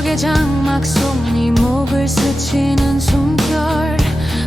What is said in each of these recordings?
벽의 장막 솜이 목을 스치는 숨결.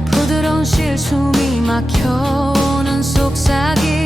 부드러운 실숨이 막혀오는 속삭임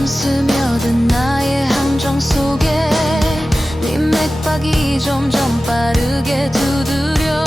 점점 든 나의 함정 속에 네 맥박이 점점 빠르게 두드려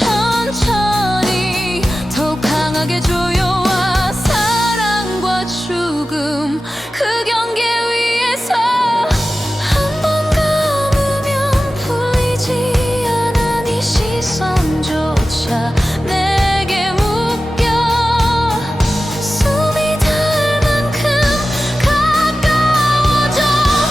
천천히 더 강하게 조여